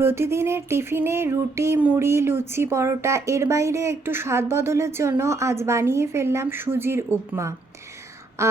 প্রতিদিনের টিফিনে রুটি, মুড়ি, লুচি, পরোটা, এর বাইরে একটু স্বাদ বদলের জন্য আজ বানিয়ে ফেললাম সুজির উপমা।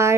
আর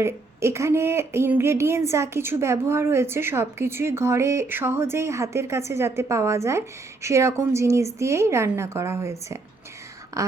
এখানে ইনগ্রেডিয়েন্টস যা কিছু ব্যবহার হয়েছে সব কিছুই ঘরে সহজেই হাতের কাছে যাতে পাওয়া যায়, সেরকম জিনিস দিয়েই রান্না করা হয়েছে।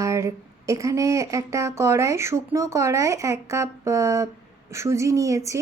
আর এখানে একটা কড়াই, শুকনো কড়াই, এক কাপ সুজি নিয়েছি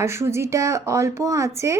আর সুজিটা অল্প আঁচে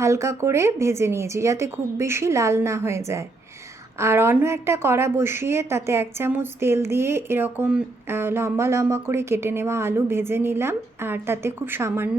হালকা করে ভেজে নিয়েছি যাতে খুব বেশি লাল না হয়ে যায়। আর অন্য একটা কড়া বসিয়ে তাতে এক চামচ তেল দিয়ে এরকম লম্বা লম্বা করে কেটে নেওয়া আলু ভেজে নিলাম আর তাতে খুব সামান্য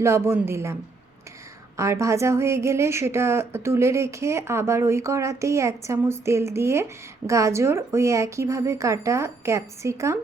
লবণ দিলাম। আর ভাজা হয়ে গেলে সেটা তুলে রেখে আবার ওই কড়াতেই এক চামচ তেল দিয়ে গাজর ওই একইভাবে কাটা ক্যাপসিকাম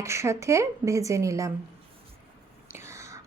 একসাথে ভেজে নিলাম।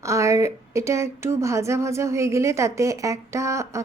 আর এটা একটু ভাজা ভাজা হয়ে গেলে তাতে একটা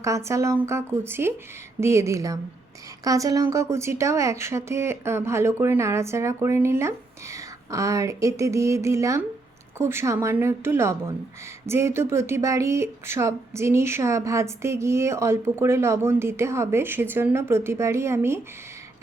কাঁচা লঙ্কা কুচি দিয়ে দিলাম। কাঁচা লঙ্কা কুচিটাও একসাথে ভালো করে নাড়াচাড়া করে নিলাম। আর এতে দিয়ে দিলাম খুব সামান্য একটু লবণ। যেহেতু প্রতিবারই সব জিনিস ভাজতে গিয়ে অল্প করে লবণ দিতে হবে, সেজন্য প্রতিবারই আমি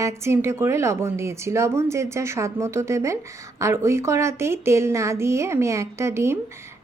এক চিমটে করে লবণ দিয়েছি। লবণ যে যা স্বাদ মতো দেবেন। আর ওই কড়াতেই তেল না দিয়ে আমি একটা ডিম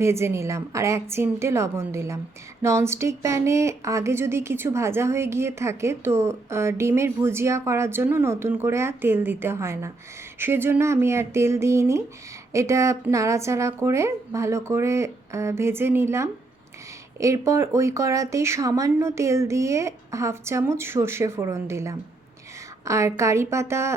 ভেজে নিলাম আর এক চিমটে লবণ দিলাম। ননস্টিক প্যানে আগে যদি কিছু ভাজা হয়ে গিয়ে থাকে তো ডিমের ভুজিয়া করার জন্য নতুন করে আর তেল দিতে হয় না। সেজন্য আমি আর তেল দিইনি। এটা নাড়াচাড়া করে ভালো করে ভেজে নিলাম। এরপর ওই কড়াতেই সামান্য তেল দিয়ে হাফ চামচ সর্ষে ফোড়ন দিলাম। আর কারি পাতা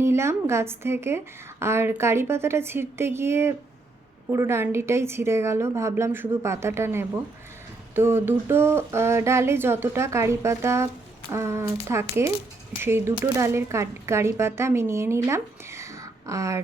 নিলাম গাছ থেকে। আর কারি পাতাটা ছিঁড়তে গিয়ে পুরো ডান্ডিটাই ছিঁড়ে গেল। ভাবলাম শুধু পাতাটা নেব। তো দুটো ডালে যতটা কারি পাতা থাকে, সেই দুটো ডালের কারি পাতা আমি নিয়ে নিলাম। আর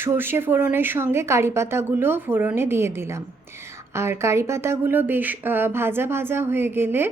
সর্ষে ফোড়নের সঙ্গে কারি পাতাগুলো ফোড়নে দিয়ে দিলাম। আর কারি পাতাগুলো বেশ ভাজা ভাজা হয়ে গেলে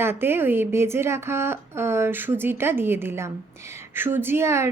তাতে ওই ভেজে রাখা সুজিটা দিয়ে দিলাম। সুজি আর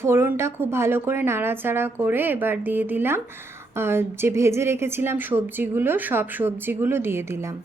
ফোড়নটা খুব ভালো করে নাড়াচাড়া করে এবার দিয়ে দিলাম। যে ভেজে রেখেছিলাম সবজিগুলো, সব সবজিগুলো দিয়ে দিলাম।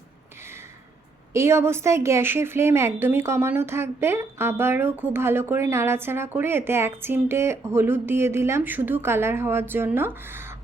এই অবস্থায় গ্যাসের ফ্লেম একদমই কমানো থাকবে। আবারও খুব ভালো করে নাড়াচাড়া করে এতে এক চিমটে হলুদ দিয়ে দিলাম শুধু কালার হওয়ার জন্য।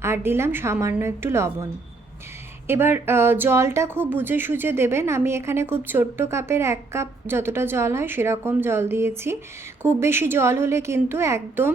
আর দিলাম সামান্য একটু লবণ। এবার জলটা খুব বুঝে সুঝে দেবেন। আমি এখানে খুব ছোট্ট কাপের এক কাপ যতটা জল হয় সেরকম জল দিয়েছি। খুব বেশি জল হলে কিন্তু একদম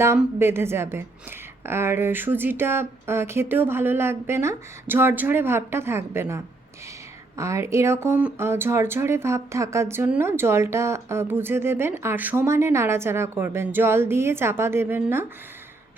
লাম্প বেঁধে যাবে। আর সুজিটা খেতেও ভালো লাগবে না, ঝরঝরে ভাবটা থাকবে না। আর এরকম ঝরঝরে ভাব থাকার জন্য জলটা বুঝে দেবেন। আর সমানে নাড়াচাড়া করবেন। জল দিয়ে চাপা দেবেন না।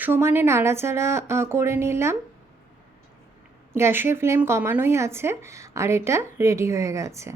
সমানে নাড়াচাড়া করে নিলাম। গ্যাসের ফ্লেম কমানোই আছে আর এটা রেডি হয়ে গেছে।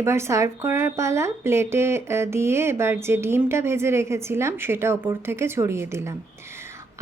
এবার সার্ভ করার পালা প্লেটে দিয়ে এবার যে ডিমটা ভেজে রেখেছিলাম সেটা ওপর থেকে ছড়িয়ে দিলাম।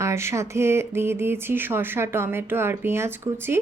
আর সাথে দিয়ে দিয়েছি শসা, টমেটো আর পেঁয়াজ কুচি।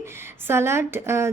স্যালাড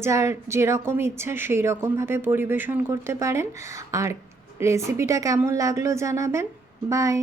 যার যেরকম ইচ্ছা সেই রকমভাবে পরিবেশন করতে পারেন। আর রেসিপিটা কেমন লাগল জানাবেন। বাই।